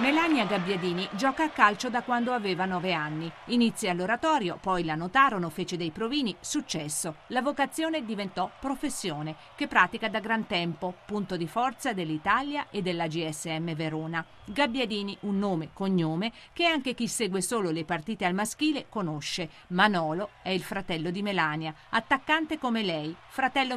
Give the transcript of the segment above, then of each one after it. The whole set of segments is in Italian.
Melania Gabbiadini gioca a calcio da quando aveva nove anni. Inizia all'oratorio, poi la notarono, fece dei provini, successo. La vocazione diventò professione, che pratica da gran tempo, punto di forza dell'Italia e della GSM Verona. Gabbiadini, un nome, cognome, che anche chi segue solo le partite al maschile conosce. Manolo è il fratello di Melania, attaccante come lei, fratello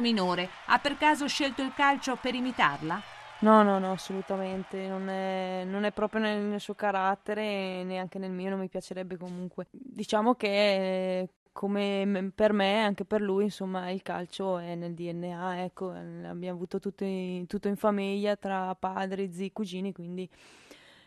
minore. Ha per caso scelto il calcio per imitarla? No, no, no, assolutamente, non è, non è proprio nel, nel, suo carattere, neanche nel mio, non mi piacerebbe comunque. Diciamo che come per me, anche per lui, insomma, il calcio è nel DNA, ecco, abbiamo avuto tutto in, tutto in famiglia tra padri, zii, cugini, quindi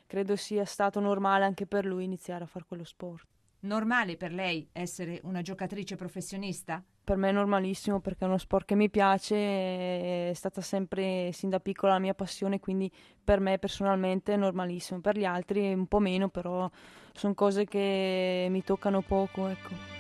credo sia stato normale anche per lui iniziare a fare quello sport. Normale per lei essere una giocatrice professionista? Per me è normalissimo perché è uno sport che mi piace, è stata sempre sin da piccola la mia passione, quindi per me personalmente è normalissimo, per gli altri un po' meno, però sono cose che mi toccano poco, ecco.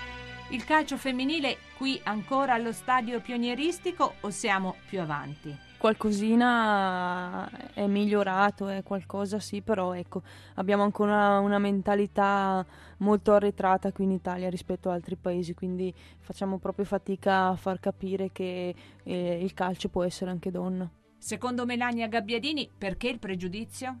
Il calcio femminile qui ancora allo stadio pionieristico o siamo più avanti? qualcosina è migliorato, è qualcosa sì, però ecco, abbiamo ancora una mentalità molto arretrata qui in Italia rispetto ad altri paesi, quindi facciamo proprio fatica a far capire che eh, il calcio può essere anche donna. Secondo Melania Gabbiadini, perché il pregiudizio?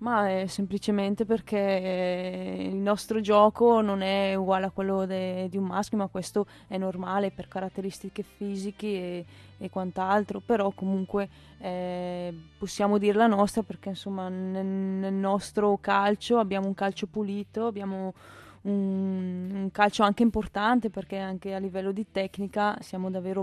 Ma è semplicemente perché eh, il nostro gioco non è uguale a quello de, di un maschio, ma questo è normale per caratteristiche fisiche e, e quant'altro, però comunque eh, possiamo dire la nostra perché insomma nel, nel, nostro calcio abbiamo un calcio pulito, abbiamo un, un calcio anche importante perché anche a livello di tecnica siamo davvero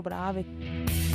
brave.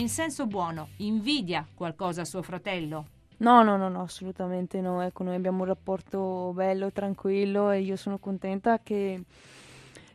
In senso buono, invidia qualcosa a suo fratello? No, no, no, no, assolutamente no. Ecco, noi abbiamo un rapporto bello, tranquillo e io sono contenta che,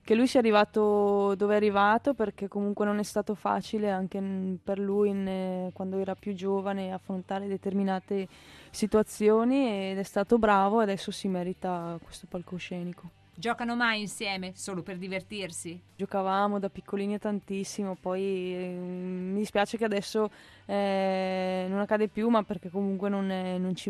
che lui sia arrivato dove è arrivato perché comunque non è stato facile anche per lui in, quando era più giovane affrontare determinate situazioni ed è stato bravo e adesso si merita questo palcoscenico. Giocano mai insieme solo per divertirsi? Giocavamo da piccolini tantissimo, poi eh, mi dispiace che adesso eh, non accade più, ma perché comunque non, è, non, ci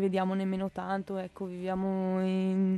vediamo nemmeno tanto, ecco, viviamo in,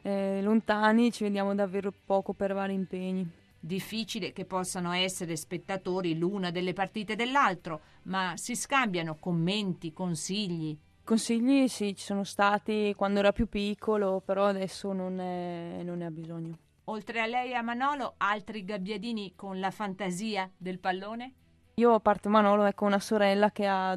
eh, lontani, ci vediamo davvero poco per vari impegni. Difficile che possano essere spettatori l'una delle partite dell'altro, ma si scambiano commenti, consigli. Consigli sì, ci sono stati quando era più piccolo, però adesso non, è, non ne ha bisogno. Oltre a lei e a Manolo, altri gabbiadini con la fantasia del pallone? Io, a parte Manolo, ecco una sorella che ha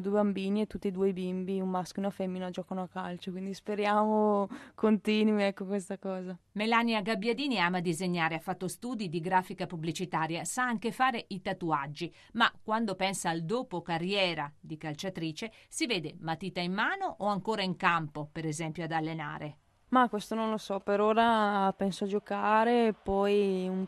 due bambini e tutti e due i bimbi, un maschio e una femmina, giocano a calcio, quindi speriamo continui ecco questa cosa. Melania Gabbiadini ama disegnare, ha fatto studi di grafica pubblicitaria, sa anche fare i tatuaggi, ma quando pensa al dopo carriera di calciatrice si vede matita in mano o ancora in campo, per esempio ad allenare. Ma questo non lo so, per ora penso a giocare, poi un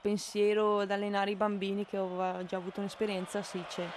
pensiero ad allenare i bambini che ho già avuto un'esperienza, sì c'è.